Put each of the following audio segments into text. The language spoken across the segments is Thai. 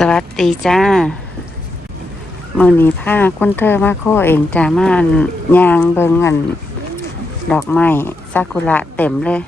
สวัสดีจ้ามือนีผ้าคุณเธอมาโคเองจ้ามานยางเบิงอัน ดอกไม้ซากุระเต็มเลย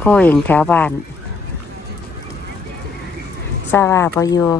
โคเองแถวบ้านซาว่าปอยู่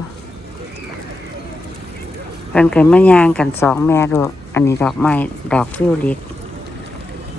เพิ่นเกิดมายางกันสองแม่ลูกอันนี้ดอกไม้ดอกฟิวลิก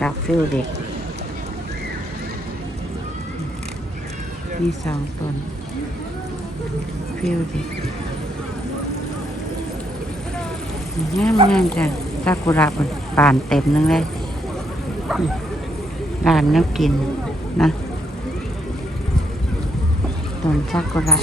ดอกฟิวลิกมีสองต้น ฟิวดิงามงามจ้ะซากุระบนบานเต็มนึงเลยอืมร้านน้ำกินนะต้นซากุระ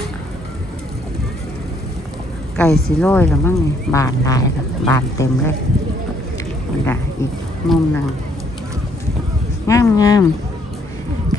ไก่สิโรยแล้วมั้งนี่บานหลายบานเต็มเลยมันได้อีกมุมหนึ่งงามงาม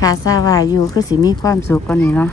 คาซาวาอยู่คือสิมีความสุขกว่านี้เนาะ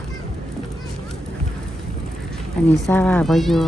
อันนี้ทราบว่าบอยู่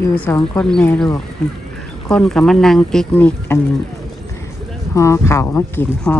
อยู่สองคนแม่ลูก คนกับมานั่งปิกนิกอันหอเขามากินหอ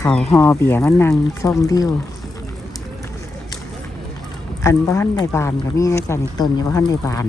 เขาหอเบียร์มานั่งส้มวิว อันบ้านในบานกับมีนะจ๊ะนี่ต้นอยู่บ้านในบาน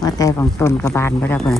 ว่าแต่บางต้นกับบานไปแล้วเน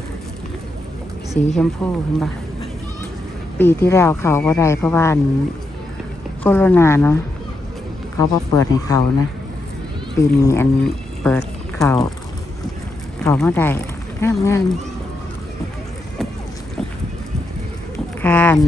สีชมพูเห็นปะปีที่แล้วเขาบ่ได้เพราะว่านโคโรนาเนาะ เขาพอเปิดให้เขานะ ปีนี้อันเปิดเขาเขาเมื่อใดงามงามคาน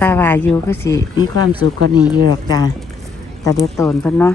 ตาวาอยู่ก็สิ มีความสุขกว่านี้อยู่หรอกจ้าแต่เดี๋ยวโตนเพิ่นเนาะ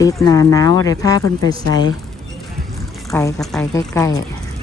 ติดหนาหนาวอะไรผ้าเพิ่นไปใส่ไปก็ไปใกล้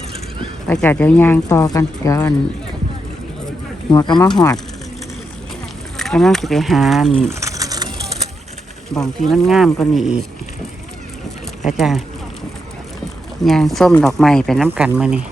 ๆไปจัดเดี๋ยวยางต่อกันเดี๋ยวอันหัวก็มาหอด กำลังจะไปหาบ่องที่มันงามกว่านี้อีกก็จะยางส้มดอกไม้ไปน้ำกันมือนี่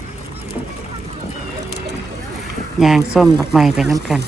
ยางส้มดอกไม้ไปน้ำกัน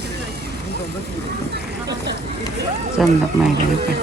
ส้มดอกไม้ไปน้ำกัน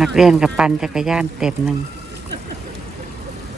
นักเรียนกับปันจักรยานเต็มหนึ่ง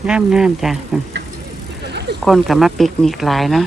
งามงามจ้ะคนกับมาปิกนิกหลายเนาะ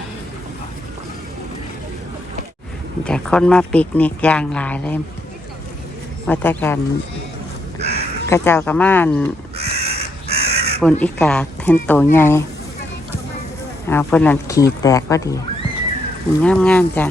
แต่คนมาปิกนิกอย่างหลายเลยว่าแต่กันกระเจ้ากระม่านฝนอีกาเห็นโตใหญ่เอาฝนนั้นขีดแตกก็ดีงามงามจ้ะ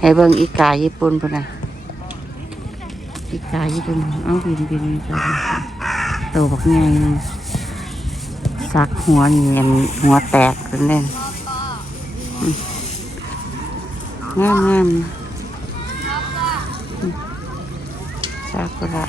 ให้เบิ่งอีกาญี่ปุ่นพุ่นนะอีกาญี่ปุ่นเอาบินบินไปโตบักใหญ่สักหัวนี่อันหัวแตกเลยเนี่ย งามงามซากุระ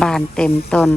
บานเต็มต้น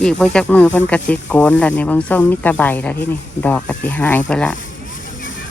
อีกพอจากมือพิ่นกระสิโกนแล้วนี่บางส่งมิตรใบแล้วที่นี่ ดอกกระสิหายไปละ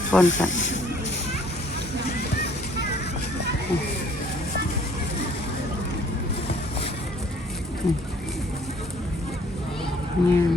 พ่นสัน งาม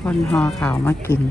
คนหอเขามากิน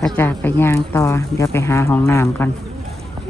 ก็จะไปย่างต่อ เดี๋ยวไปหาห้องน้ำก่อน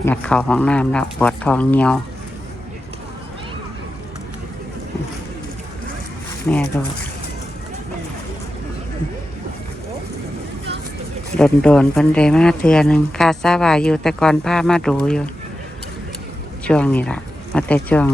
อยากเข้าห้องน้ำแล้วปวดท้องเหนียว แม่ดูโดนโดนๆเพิ่นได้มาเทือหนึ่งคาซาบาอยู่แต่ก่อนพามาดูอยู่ ช่วงนี้ละมาแต่ช่วง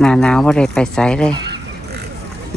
หนาหนาวว่าได้ไปใสเลย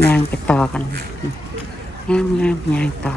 ย่างไปต่อกันงามงามย่างต่อ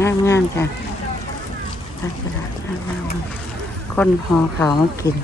งามงามจ้ะตักกระดาษงามงามคนหอขาวมากิน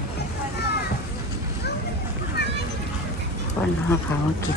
คนหอขาวมากิน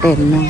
เต็มหนึ่ง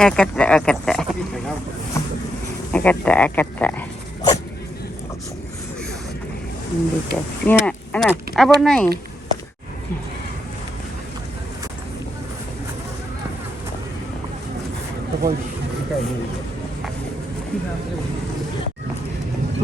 อากาศอากาศอากาศอากาศดีจ้ะเนี่ยอันน่ะเอาบนไหน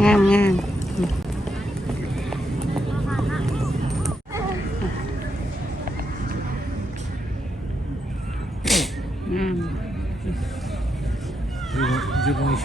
งามงาม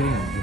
interesting.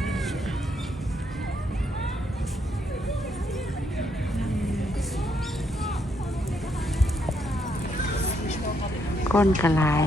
Con cả lại.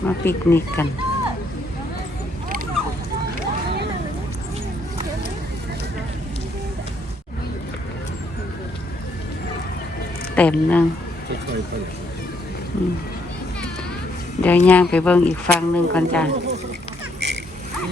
Mà picnic cần. เต็มนึงเดี๋ยวย่างไปเบิ่งอีกฟังหนึ่งก่อนจ้ะ ง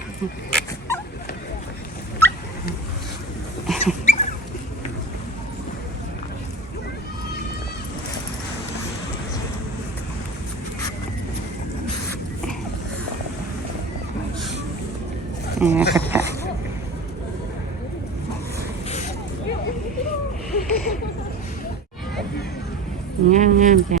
ามงามๆจ้ะ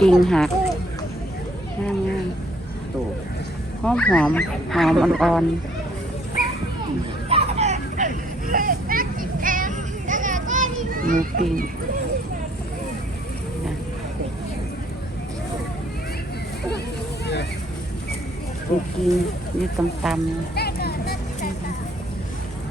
กิ่งหักงามงาม豆หอมหอมหอมอ่อนๆหมูปิ้งมูกิ้งนี่ตำตำ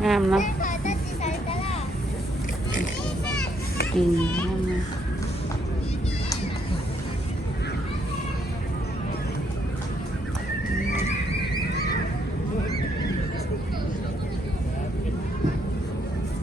งามเนาะ กิ่งงามเน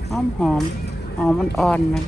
หอมหอมหอมมันอ่อนๆมัน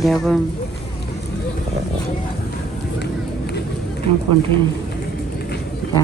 เดี๋ยวเบิ่งน้องคนที่นี่จ้ะ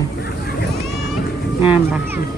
งามปะ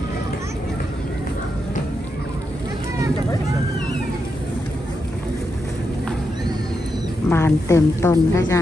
บานเต็มต้นแล้จ้ะ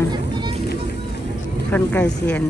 เพิ่นไก่เสียน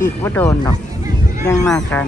อีกว่าโดนดอก ยังมากัน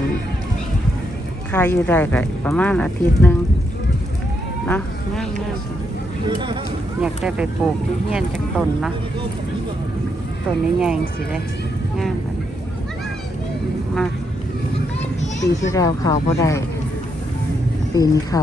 คายอยู่ได้ก็ประมาณอาทิตย์หนึ่งเนาะง่ายง่ายอยากได้ไปปลูกที่เฮียนจากต้นเนาะต้นนี้ใหญ่ๆสิได้ง่ามอันมาปีที่แล้วเขาบ่ได้ปีนี้เขา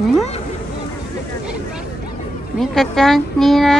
หืมนี่กระจังนี่นะ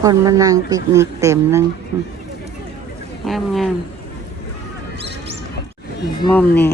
คนมานั่งปิกนิกเต็มหนึ่ง งามงามมุมนี้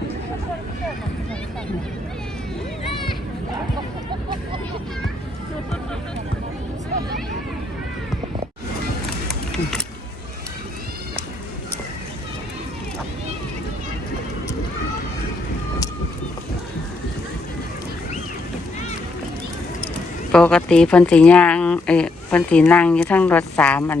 ปกติเพิ่นสิย่าง เอ้ยเพิ่นสินั่งอยู่ทั้งรถสามอัน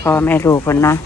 พ่อแม่ลูกเพิ่นเนาะ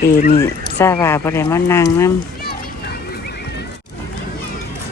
ปีนี้ทราบาบ่ได้มานั่งนํ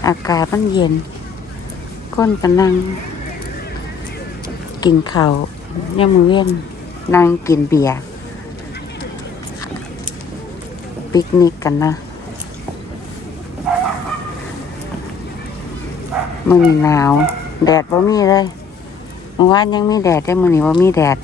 อากาศมันเย็น ก้นก็นั่ง กินข้าวยามมื้อเว้นนั่งกินเบียร์ปิกนิกกันนะมือนิหนาว แดดบ่มีเลยเมื่อวานยังมีแดดแต่มือนี่บ่มีแดด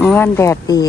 มื่อวานแดดดี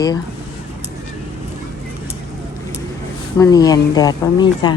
มือนี่เห็นแดดบ่ามีจ้ะ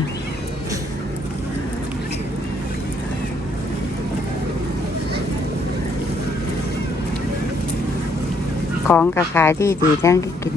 ของกระขายดีดีๆนั่งกิน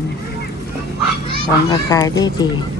ของกระขายดีดีๆ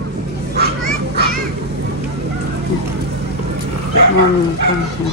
นั่นคนค่ะ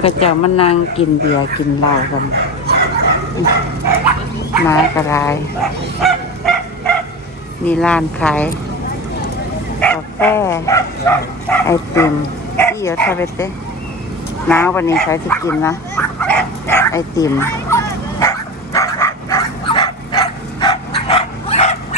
ก็จะมานั่งกินเบียร์กินเหล้ากัน มากระไรนี่ร้านขายกาแฟไอติมที่เยอะทาเวเต้หนาวันนี้ใครจะกินนะ ไอติม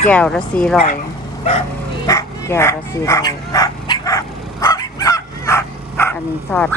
แก้วละสี่ร้อย แก้วละสี่ร้อย อันนี้ทอด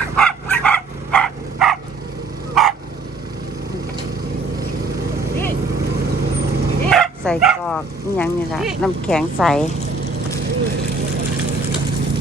ใส่กรอกอหย่างนี้ละน้ำแข็งใส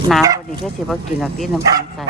หนาววันนี้ก็สิบกินหรอกที่น้ำแข็งใส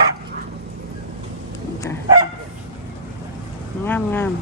งามงาม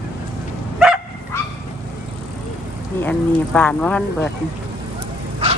นี่อันนี้บานว่าหันเบิด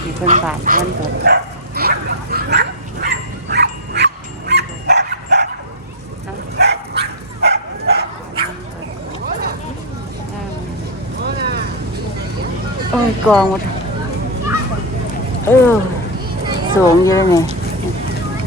นี่เป็นบานว่าหันเบิดงาม โอ้ ยกองหมดเออสูงเยอะเลย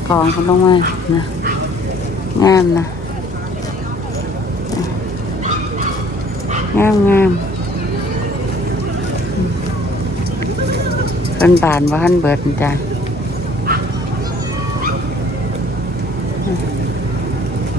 กองเขาลงมานะงามนะงามงามเป็นบานว่าหันเบิดจ้ะ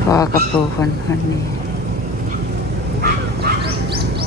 พอกับปูคนคนนี้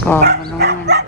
กองเขาลงมานะ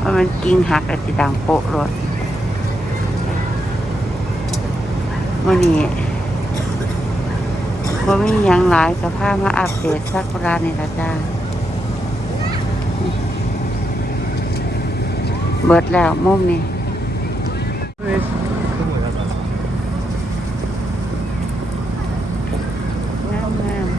ว่ามัน กิ่งหักอาจจะดังโปะรถวันนี้ว่ามียังหลายสภาพมาอัปเดตสักราในละจ้าเบิดแล้วมุมนี่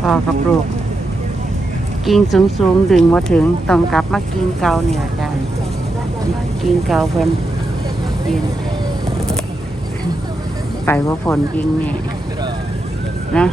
พอกับลูก กิ่งสูงสูงๆ ดึงมาถึงต้องกลับมากิ่งเก่าเนี่ยจ้ะกิ่งเก่าเพิ่นยืนไปว่าฝนกิ่งเนี่ยนะ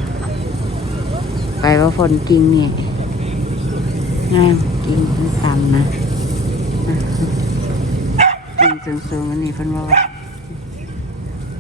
ไปว่าฝนกิ่งเนี่ยงามกิ่งมันต่ำนะกิ่งสูงสูงๆอันนี้เพิ่นว่า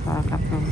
พอกับลูก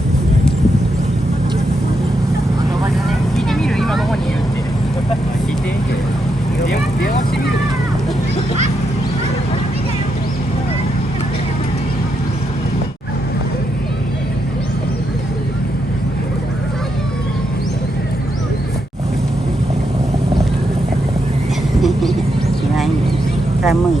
ปลาหมึก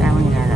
ปลาหมึกอะไร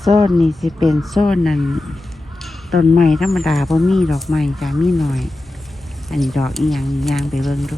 โซนนี่สิเป็นโซนนั่นต้นไม้ธรรมดาบ่มีดอกไม้จ้ามีหน่อย อันนี้ดอกอีหยังยางไปเบิ่งดู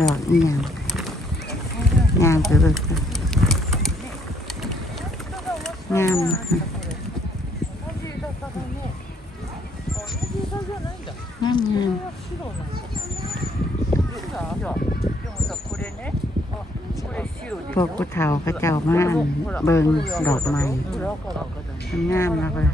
ดอกอีหยังยางไปเบิ่งงาม พวกผู้เฒ่าเขาเจ้ามาอั่นเบิงดอกไม้ これ赤だ赤だ มันงามนะเลย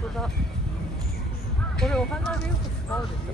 これお花でよく使うでしょ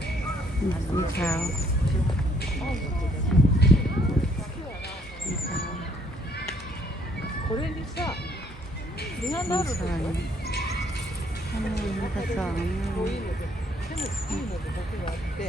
มีเช้ามีเช้า これにさ実がなるでしょ อันนี้มันก็สอง こういうのででもいいのでだけがあって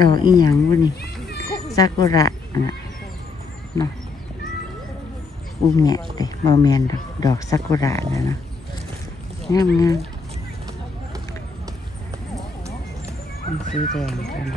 ดอกอีหยังวะนี่ซากุระน่ะเนาะอูเมะเด้บอแมนดอกดอกซากุระนะเนะงามงามมันสีแดงกัน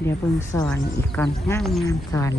เดี๋ยวเบิ่งสอนอีกก่อนงามงามสอน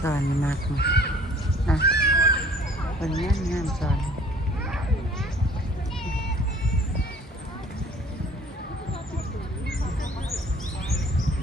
สอนมากนะนะ เบิ่งงามงามสอน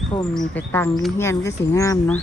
ภูมินี่ไปตังยี่เฮียนก็สิงามเนาะ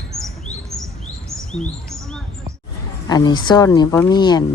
อันนี้โซนนี่บ่มีอัน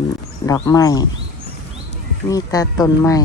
ดอกไม้มีต่ต้นไม้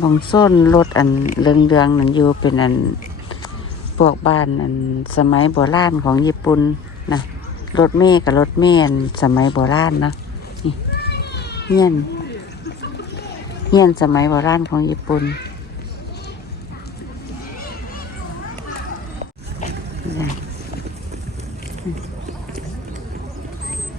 บางโซนรถอันเรืองๆนั่นอยู่เป็นอัน พวกบ้านสมัยโบราณของญี่ปุ่นนะรถเมย์กับรถเมย์สมัยโบราณนะเฮียนเฮียนสมัยโบราณของญี่ปุ่น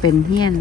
เป็นเฮียน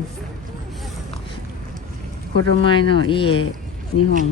คุโรไมโนเอนิฮง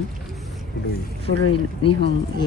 คุรุยนิฮงเอ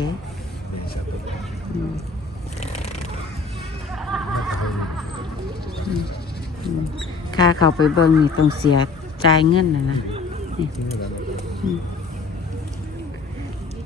ค่าเขาไปเบิ้งนี่ต้องเสียจ่ายเงินนะนะ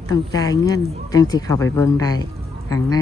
ต้องจ่ายเงินจังสิเขาไปเบิ้งได้ข้างใน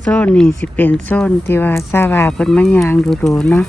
โซนนี่สิเป็นโซนที่ว่าซาวาเพิ่นมะยางดูๆเนาะ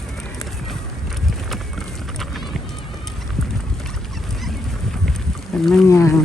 เป็นนมะยาง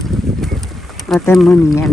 ว่าแต่มื้อนี้อัน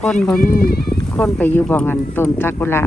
คนบ่มีคนไปอยู่บ่งันต้นซากุระ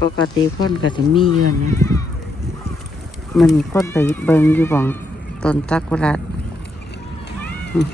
ปกติคนก็สิมีอยู่นะมื้อนี้คนไปเบิงอยู่บ่องต้นซากุระอืม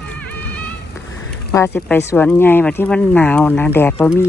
ว่าสิไปสวนใหญ่ว่าที่มันหนาวนะแดดบ่มี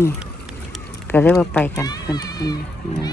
ก็เลยว่าไปกันเพิ่นเพิ่นนะ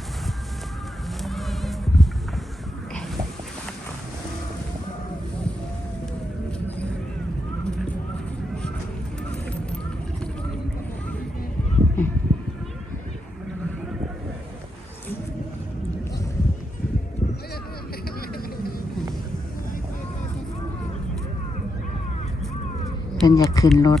เพิ่นอยาก ขึ้นรถ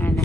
อะไร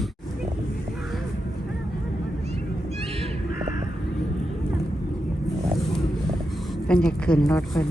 เพิ่นอยากขึ้นรถเพิ่น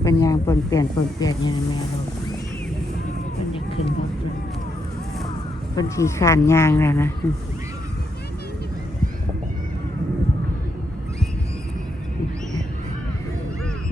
เป็นยางเพิ่นเปลี่ยนเพิ่นเปลี่ยนอยังแม่เราเพิ่นอยากขึ้นรถเพิ่นเพิ่นขี่ขานยางแล้วนะอืม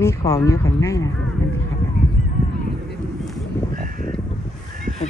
มีของอยู่ข้างในนะมันสิขับไปไหน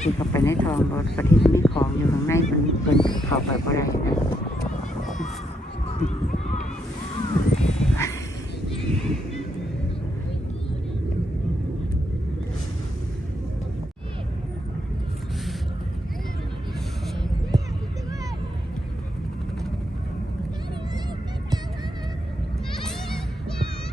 เพิ่นเข้าไปในทองรถประเทศมีของอยู่ข้างในมันเป็นเขาไปบ่ได้นะ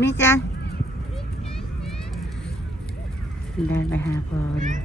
มี จ้ะเดินไปหาพ่อนะ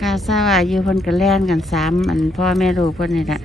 ข้าทราบว่าอยู่เพิ่นก็แล่นกันสามอันพ่อแม่ลูกเพิ่นนี่แหละ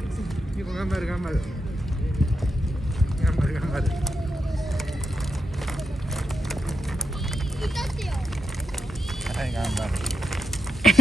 ส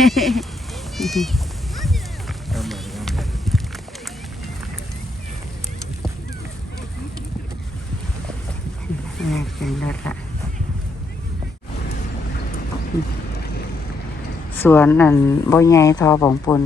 วนนั่นบ่ใหญ่ทอของปุน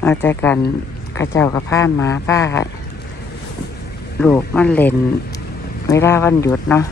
เอาจจกันกระเจ้ากับผ้าหมาผ้าลูกมันเล่นเวลาวันหยุดเนาะ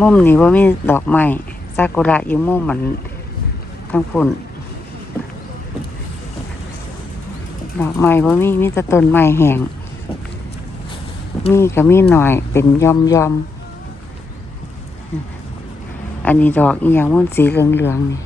มุมนี้ว่ามีดอกไม้ ซากุระอยู่มุมมันทั้งปุ่นดอกไม้ว่ามีมีแต่ต้นไม้แห้งมีก็มีหน่อยเป็นยอมยอมอันนี้ดอกอีหยังมันสีเหลืองเหลืองนี่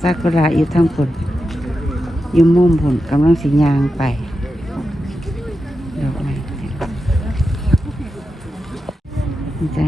ซากุระอยู่ทั้งคนอยู่มุมผุนกำลังสียางไปดอกไม้ จ้ะ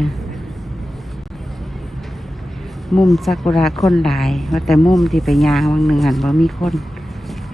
มุมซากุระคนหลาย ว่าแต่มุมที่ไปยางวังหนึ่งหันว่ามีคน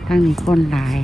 ทั้งนี้คนหลาย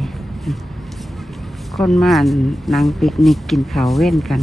คนมาหันนางปิกนิกกินเขาเว้นกัน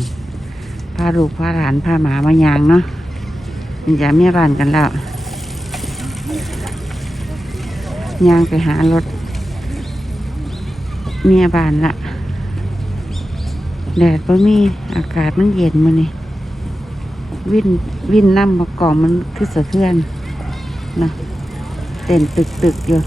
พาลูกพาหลานพาหมามายางเนาะมันจะเมียบ้านกันแล้วยางไปหารถ เมียบ้านละแดดบ่มีอากาศมันเย็นมื้อนี่ วิ่นวิ่นน้ำมากองมันคือสะเทือนนะเต้นตึกตึกอยู่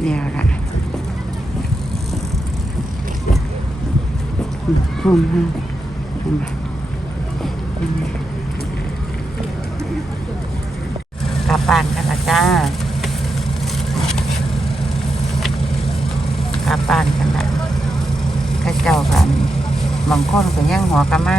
เดี๋ยวละอืมพุ่มห้าเห็นปะอืมกลับบ้านกันละจ้า ปานกันละกระเจ้ากันบางคนก็ยังหัวกะมา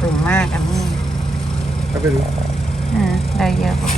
ตึงมากอันนี่ก็เป็นอืได้เยอะกว่า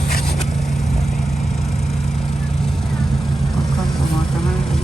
บางคนก็หัวกะมาย่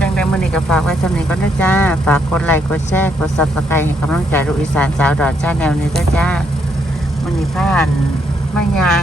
จังได้เมื่อนี้ก็ฝากไว้สำนี้ก็ได้จ้า ฝากกดไลค์กดแชร์กดซับสไครต์ให้กำลังใจลูกอีสานสาวดอดชาแนวนี้ได้จ้าเมื่อนี้ผ่านมะยาง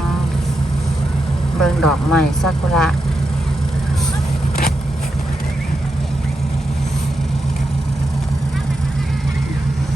เบิงดอกไม้ซากุระ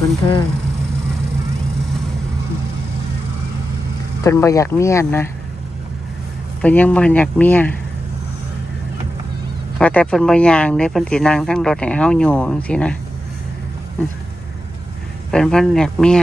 คุณเธอเป็นบ่อยากเมียนนะเป็นยังบ่อยากเมียพอแต่เป็นบ่ยางเด้เป็นสีนางทั้งรถให้เฮาอยู่จังซี่นะเป็นเพิ่นอยากเมีย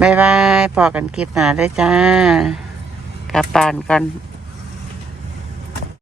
บายบายพอกันคลิปหน้าด้วยจ้ากลับบ้านกัน